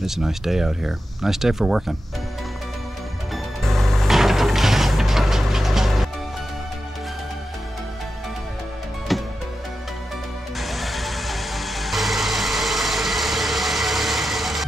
It's a nice day out here. Nice day for working.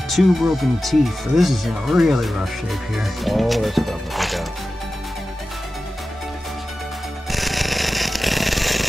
Two broken teeth. So this is in really rough shape here. All this stuff will take out.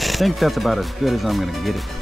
I think that's about as good as I'm gonna get it.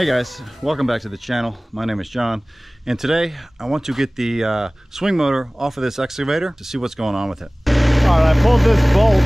Hey guys, welcome back to the channel. My name is John, and today I want to get the uh, swing motor off of this excavator to see what's going on with it. All right, I pulled this bolt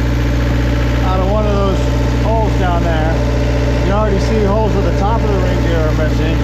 out of one of those holes down there. You already see holes at the top of the ring gear are missing.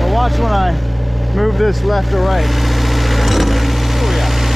But watch when I move this left or right. Oh yeah.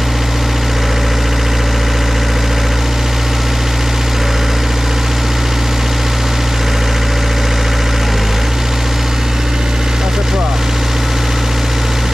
That's a problem.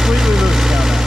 Completely loose down there.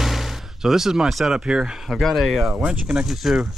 So this is my setup here. I've got a uh, winch connected to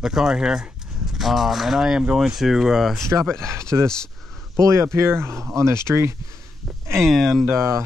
the car here. Um, and I am going to uh, strap it to this pulley up here on this tree and uh,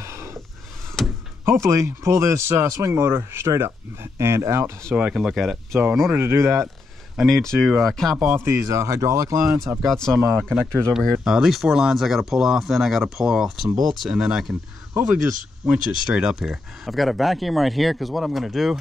hopefully pull this uh, swing motor straight up and out so I can look at it. So in order to do that, I need to uh, cap off these uh, hydraulic lines. I've got some uh, connectors over here. At least four lines I got to pull off. Then I got to pull off some bolts and then I can hopefully just winch it straight up here. I've got a vacuum right here because what I'm going to do,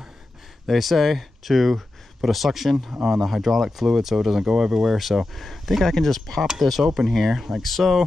they say to put a suction on the hydraulic fluid so it doesn't go everywhere. So I think I can just pop this open here like so.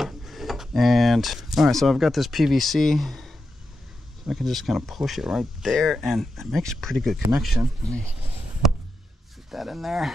And all right, so I've got this PVC. I can just kind of push it right there and it makes a pretty good connection. Let me Put that in there.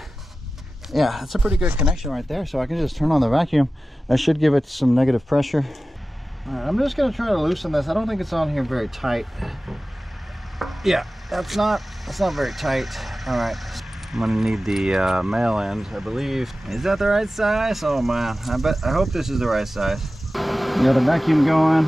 Yeah, that's a pretty good connection right there. So I can just turn on the vacuum. That should give it some negative pressure. Right, I'm just gonna try to loosen this. I don't think it's on here very tight. Yeah, that's not, that's not very tight. All right. I'm gonna need the uh, male end, I believe. Is that the right size? Oh man, I bet, I hope this is the right size. got the vacuum going.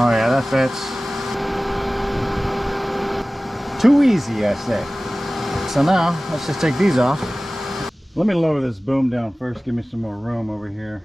Oh yeah, that fits. Too easy, I say. So now, let's just take these off. Let me lower this boom down first, give me some more room over here.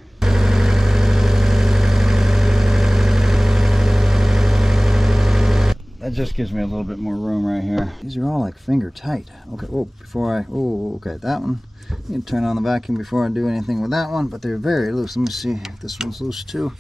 That just gives me a little bit more room right here. These are all like finger tight. Okay, oh, before I, oh, okay, that one. You can turn on the vacuum before I do anything with that one, but they're very loose. Let me see if this one's loose too.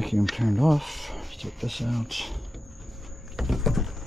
Vacuum turned off. Take this out.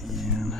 And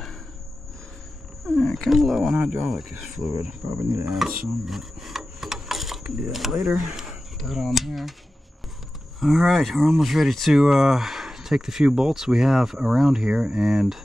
uh, kind of low on hydraulic fluid. Probably need to add some, but can do that later. Put that on there. All right, we're almost ready to uh, take the few bolts we have around here and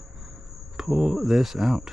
pull this out.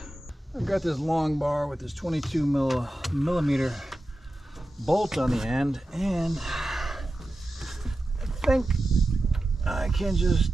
I've got this long bar with this 22 mil millimeter bolt on the end, and I think I can just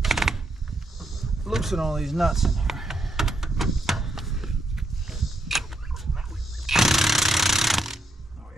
loosen all these nuts in here. Oh.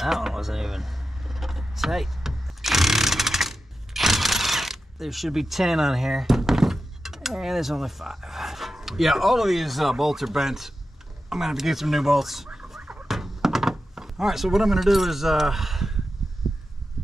That one wasn't even tight. There should be 10 on here. And there's only five. Yeah, all of these uh, bolts are bent. I'm gonna have to get some new bolts. All right, so what I'm gonna do is uh,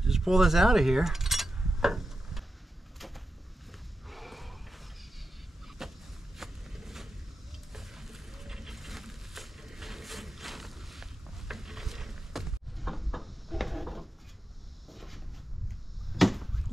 just pull this out of here.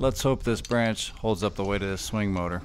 Let's hope this branch holds up the weight of this swing motor.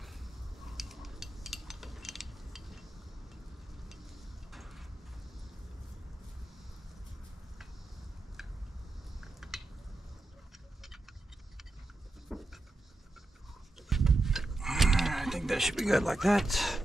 I think that should be good like that.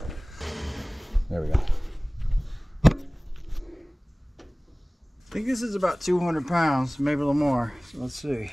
There we go. I think this is about 200 pounds, maybe a little more. So let's see.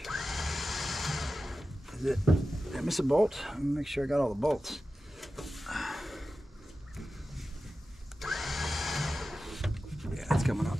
Is it, did I miss a bolt? Make sure I got all the bolts. Yeah, it's coming up.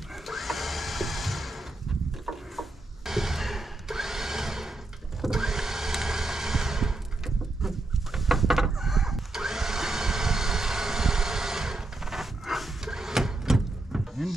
In.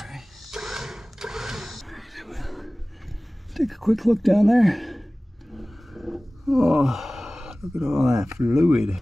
Alright. Take a quick look down there. Oh, look at all that fluid.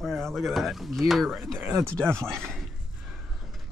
Wow, look at that gear right there. That's definitely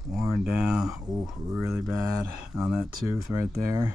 worn down. Oh, really bad on that tooth right there.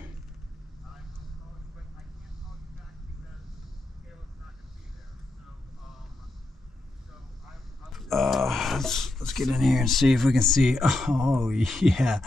Uh, let's, let's get in here and see if we can see. Oh, yeah.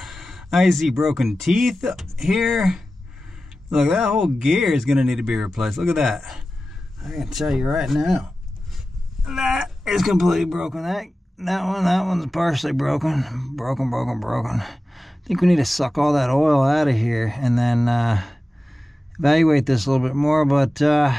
I see broken teeth here. Look, that whole gear is going to need to be replaced. Look at that. I can tell you right now. That is completely broken. That that one, that one's partially broken. Broken, broken, broken. I think we need to suck all that oil out of here and then uh, evaluate this a little bit more. But uh,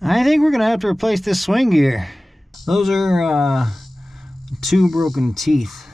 I think we're going to have to replace this swing gear. Those are uh, two broken teeth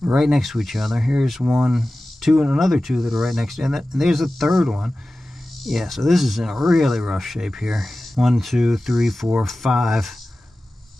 right next to each other. Here's one, two, and another two that are right next to, and, that, and there's a third one. Yeah, so this is in a really rough shape here. One, two, three, four, five,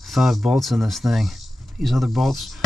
five bolts in this thing. These other bolts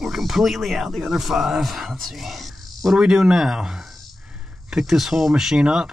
were completely out. The other five. Let's see. What do we do now? Pick this whole machine up.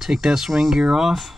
Take that swing gear off.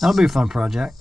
That'll be a fun project.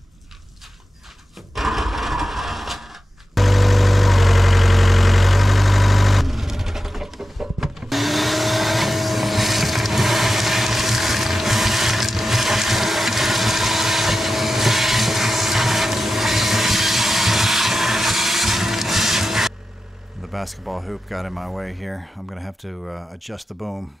The basketball hoop got in my way here. I'm going to have to uh, adjust the boom.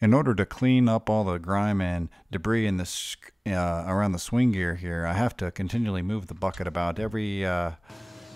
In order to clean up all the grime and debris in this uh, around the swing gear here, I have to continually move the bucket about every, uh,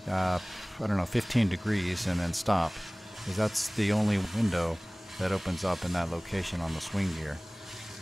uh, I don't know, 15 degrees and then stop. Because that's the only window that opens up in that location on the swing gear,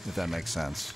if that makes sense.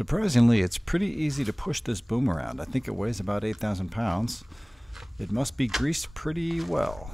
Surprisingly, it's pretty easy to push this boom around. I think it weighs about 8,000 pounds. It must be greased pretty well.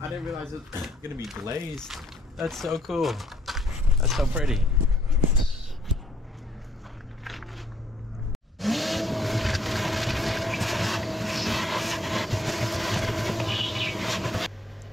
I didn't realize it was gonna be glazed. That's so cool. That's so pretty.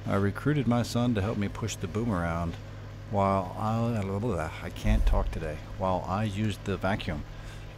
I recruited my son to help me push the boom around while I, I can't talk today, while I used the vacuum.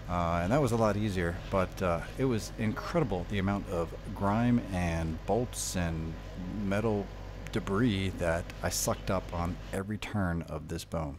Uh, and that was a lot easier, but uh, it was incredible the amount of grime and bolts and metal debris that I sucked up on every turn of this boom.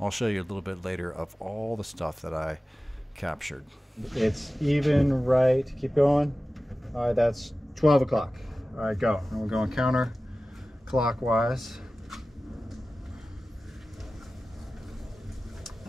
I'll show you a little bit later of all the stuff that I captured. It's even right. Keep going. All right, that's 12 o'clock. All right, go. And we're going counter clockwise.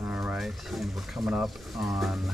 All right, and we're coming up on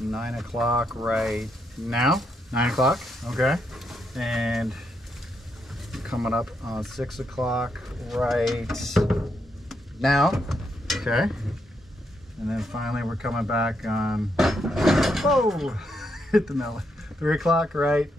nine o'clock right now. Nine o'clock, okay. And coming up on six o'clock right now, okay. And then finally we're coming back on, whoa, hit the melon. Three o'clock right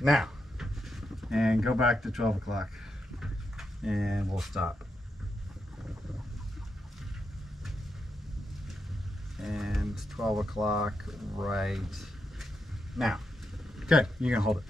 now. And go back to 12 o'clock and we'll stop. And 12 o'clock right now. Okay, you can hold it.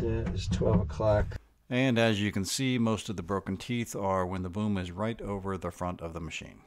That is 12 o'clock. And as you can see, most of the broken teeth are when the boom is right over the front of the machine.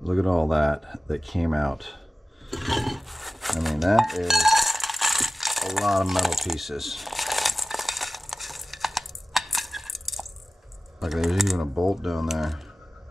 Look at all that that came out. I mean, that is a lot of metal pieces. Like there's even a bolt down there.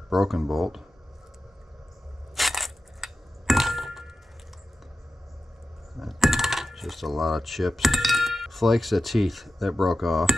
Broken bolt. Just a lot of chips. Flakes of teeth that broke off.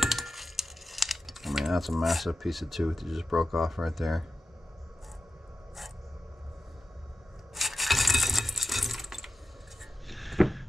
I mean, that's a massive piece of tooth that just broke off right there.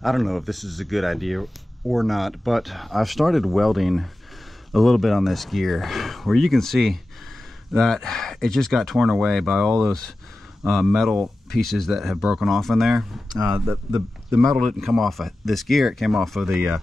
I don't know if this is a good idea or not, but I've started welding a little bit on this gear where you can see that it just got torn away by all those uh, metal pieces that have broken off in there. Uh, the, the, the metal didn't come off of this gear, it came off of the, uh,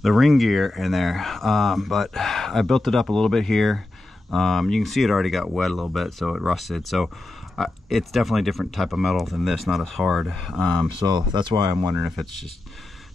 the ring gear in there. Um, but I built it up a little bit here. Um, you can see it already got wet a little bit, so it rusted. So uh, it's definitely a different type of metal than this, not as hard. Um, so that's why I'm wondering if it's just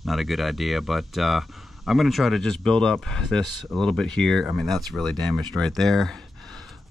not a good idea. But uh, I'm gonna try to just build up this a little bit here. I mean, that's really damaged right there.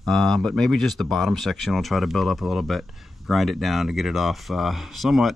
Um, but maybe just the bottom section I'll try to build up a little bit, grind it down to get it off uh, somewhat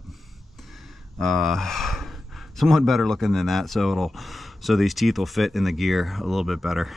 uh, somewhat better looking than that. So it'll so these teeth will fit in the gear a little bit better.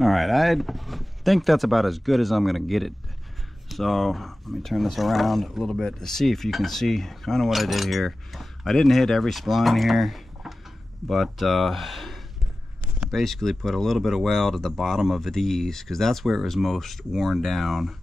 All right, I think that's about as good as I'm gonna get it. So let me turn this around a little bit to see if you can see kind of what I did here. I didn't hit every spline here, but uh, basically put a little bit of weld at the bottom of these because that's where it was most worn down.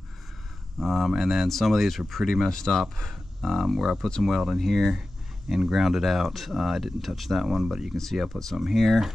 Um, and then some of these were pretty messed up um, where I put some weld in here and ground it out. Uh, I didn't touch that one, but you can see I put some here.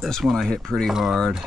This one I hit pretty hard.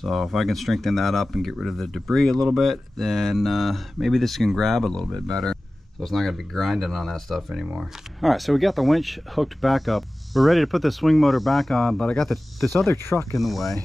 So if I can strengthen that up and get rid of the debris a little bit, then uh, maybe this can grab a little bit better. So it's not gonna be grinding on that stuff anymore. All right, so we got the winch hooked back up. We're ready to put the swing motor back on, but I got the, this other truck in the way.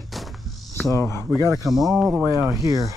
So we gotta come all the way out here.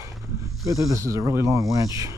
Good that this is a really long winch.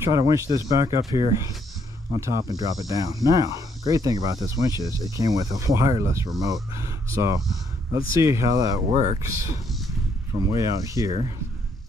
Try to winch this back up here on top and drop it down. Now, the great thing about this winch is it came with a wireless remote. So let's see how that works from way out here.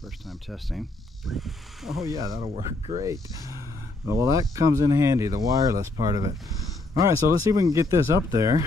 First time testing. Oh yeah, that'll work great. Well, that comes in handy, the wireless part of it. All right, so let's see if we can get this up there.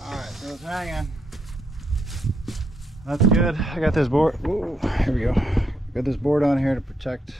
All right, so it's hanging. That's good. I got this board. Ooh, here we go. Got this board on here to protect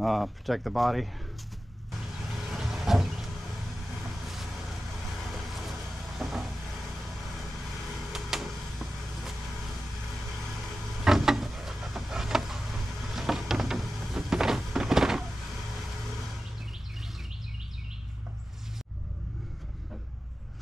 uh, protect the body.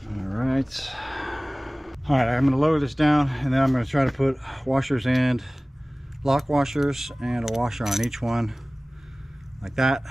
All right. All right, I'm gonna lower this down and then I'm gonna try to put washers and lock washers and a washer on each one like that.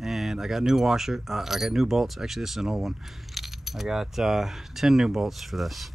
And I got new washer uh, I got new bolts. Actually this is an old one. I got uh, 10 new bolts for this.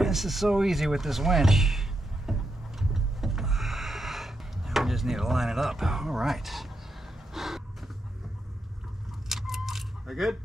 This is so easy with this winch. Are good?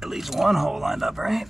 At least one hole lined up, right?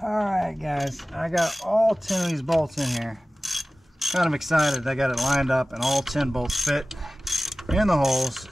All right, guys, I got all 10 of these bolts in here. Kind of excited I got it lined up and all 10 bolts fit in the holes.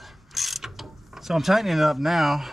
So I'm tightening it up now.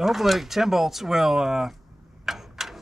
So hopefully 10 bolts will, uh,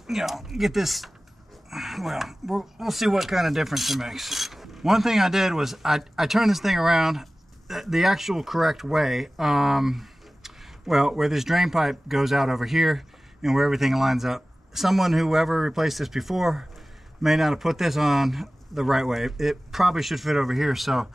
you know, get this, well, we'll, we'll see what kind of difference it makes. One thing I did was I, I turned this thing around the actual correct way. Um, well, where this drain pipe goes out over here and where everything lines up. Someone who ever replaced this before may not have put this on the right way. It probably should fit over here. So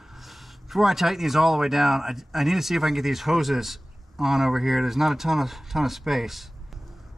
before I tighten these all the way down, I, I need to see if I can get these hoses on over here. There's not a ton of ton of space.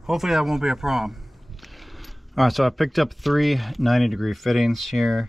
Hopefully that won't be a problem. All right, so I picked up three 90 degree fittings here.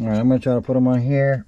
All right, I'm gonna try to put them on here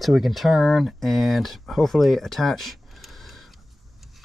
so we can turn and hopefully attach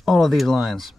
all of these lines.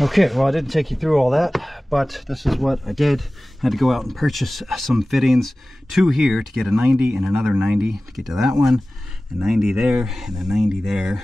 Okay, well I didn't take you through all that, but this is what I did. I had to go out and purchase some fittings, two here to get a 90 and another 90 to get to that one, a 90 there and a 90 there.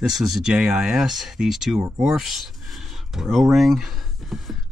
This is a JIS, these two are ORFs, or O-ring.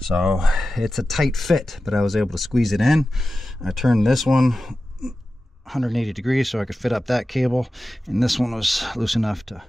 So it's a tight fit, but I was able to squeeze it in. I turned this one 180 degrees so I could fit up that cable and this one was loose enough to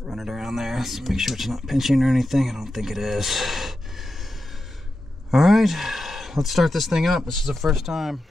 run it around there let's make sure it's not pinching or anything I don't think it is all right let's start this thing up this is the first time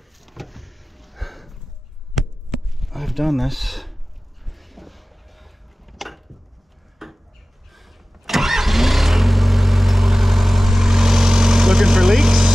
I've done this looking for leaks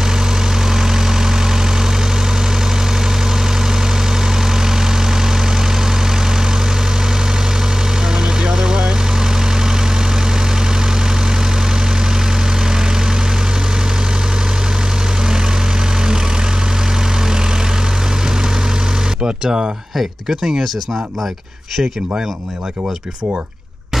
But uh, hey, the good thing is it's not like shaking violently like it was before. That's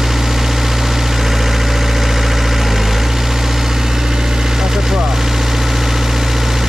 a problem.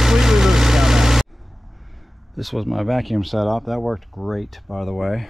Completely loose down there. This was my vacuum setup. That worked great, by the way.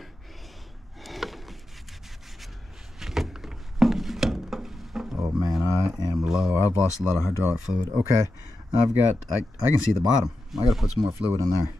Oh man, I am low. I've lost a lot of hydraulic fluid. Okay, I've got, I, I can see the bottom. I gotta put some more fluid in there.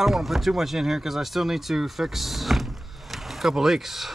I don't want to put too much in here because I still need to fix a couple leaks.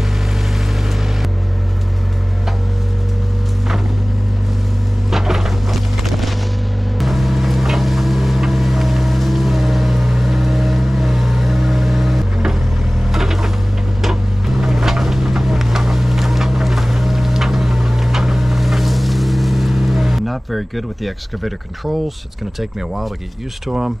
very good with the excavator controls. It's going to take me a while to get used to them,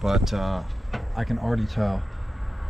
but uh, I can already tell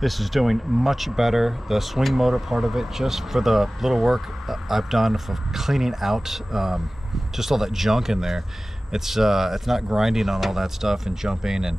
this is doing much better. The swing motor part of it, just for the little work I've done for cleaning out um, just all that junk in there. It's uh, it's not grinding on all that stuff and jumping, and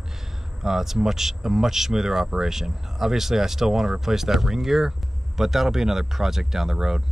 uh, it's much a much smoother operation. Obviously, I still want to replace that ring gear, but that'll be another project down the road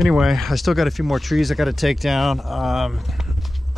anyway i still got a few more trees i got to take down. Um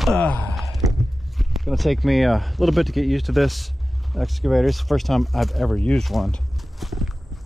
uh, gonna take me a little bit to get used to this excavator. It's the first time i've ever used one.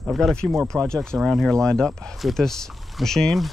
I've got a few more projects around here lined up with this machine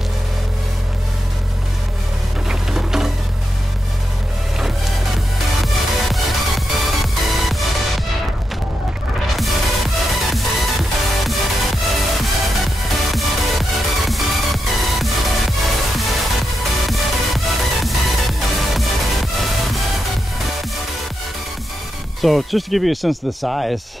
So just to give you a sense of the size,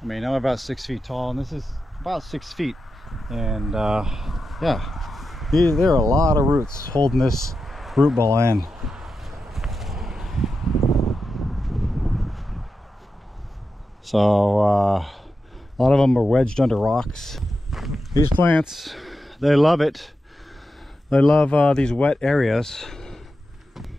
I mean, I'm about six feet tall and this is about six feet. And uh, yeah, there are a lot of roots holding this root ball in. So uh, a lot of them are wedged under rocks. These plants, they love it. They love uh, these wet areas.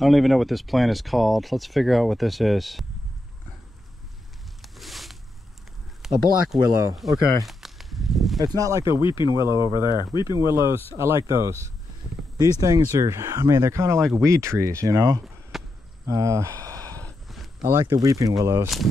I don't even know what this plant is called. Let's figure out what this is. A black willow. Okay. It's not like the weeping willow over there. Weeping willows, I like those. These things are, I mean, they're kind of like weed trees, you know? Uh, I like the weeping willows.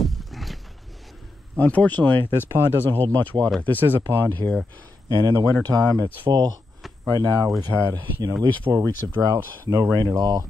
Unfortunately, this pond doesn't hold much water. This is a pond here, and in the wintertime, it's full. Right now, we've had, you know, at least four weeks of drought, no rain at all.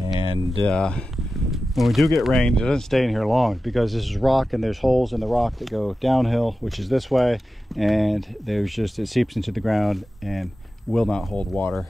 And uh, when we do get rain, it doesn't stay in here long because this is rock and there's holes in the rock that go downhill, which is this way. And there's just, it seeps into the ground and will not hold water.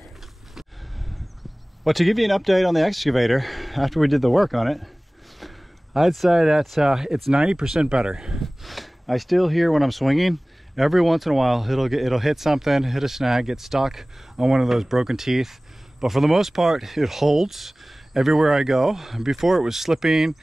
But to give you an update on the excavator, after we did the work on it, I'd say that uh, it's 90% better. I still hear when I'm swinging, every once in a while it'll get, it'll hit something, hit a snag, get stuck on one of those broken teeth. But for the most part, it holds everywhere I go. Before it was slipping,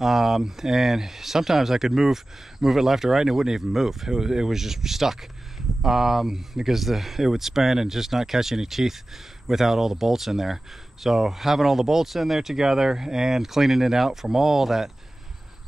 um, and sometimes I could move move it left or right and it wouldn't even move. It was, it was just stuck um, because the, it would spin and just not catch any teeth without all the bolts in there. So having all the bolts in there together and cleaning it out from all that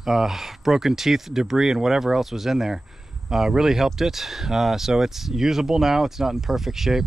uh, broken teeth debris and whatever else was in there uh, really helped it uh, so it's usable now it's not in perfect shape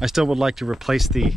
I still would like to replace the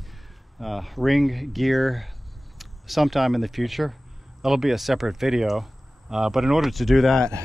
uh, ring gear sometime in the future. That'll be a separate video uh, but in order to do that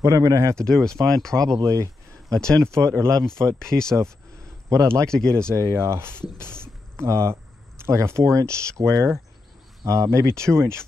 what I'm gonna have to do is find probably a 10 foot or 11 foot piece of what I'd like to get is a uh, like a four inch square maybe two inch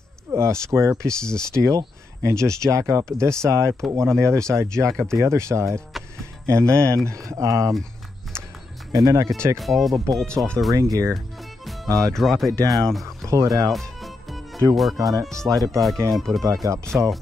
square pieces of steel and just jack up this side, put one on the other side, jack up the other side, and then um, and then I could take all the bolts off the ring gear, uh, drop it down, pull it out, do work on it, slide it back in, put it back up. So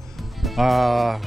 uh,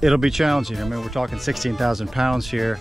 it'll be challenging. I mean, we're talking 16,000 pounds here.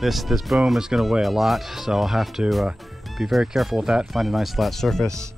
This this boom is going to weigh a lot, so I'll have to uh, be very careful with that. Find a nice flat surface,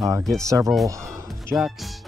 uh, get several jacks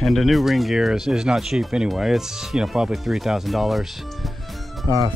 and the new ring gear is, is not cheap anyway it's you know probably three thousand uh, dollars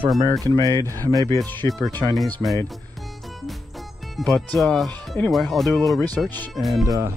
for American made maybe it's cheaper Chinese made but uh, anyway I'll do a little research and uh,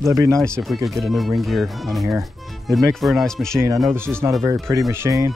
that'd be nice if we could get a new ring gear on here it'd make for a nice machine I know this is not a very pretty machine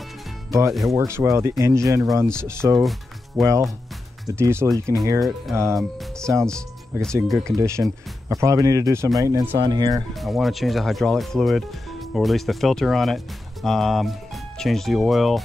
but it works well the engine runs so well the diesel you can hear it um, sounds like it's in good condition. I probably need to do some maintenance on here. I want to change the hydraulic fluid or at least the filter on it, um, change the oil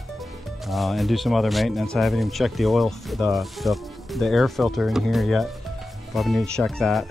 uh, and do some other maintenance. I haven't even checked the oil, the, the, the air filter in here yet. Probably need to check that.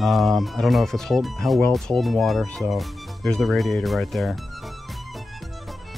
Um, I don't know if it's hold, how well it's holding water. So there's the radiator right there.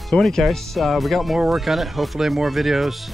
So in any case, uh, we got more work on it. Hopefully more videos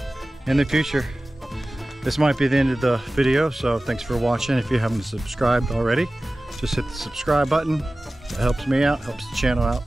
in the future this might be the end of the video so thanks for watching if you haven't subscribed already just hit the subscribe button it helps me out helps the channel out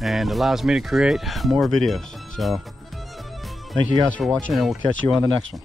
and allows me to create more videos so thank you guys for watching and we'll catch you on the next one.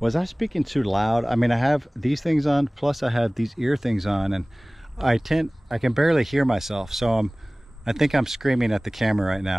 Was i speaking too loud? I mean i have these things on plus i have these ear things on and i tend i can barely hear myself so i'm i think i'm screaming at the camera right now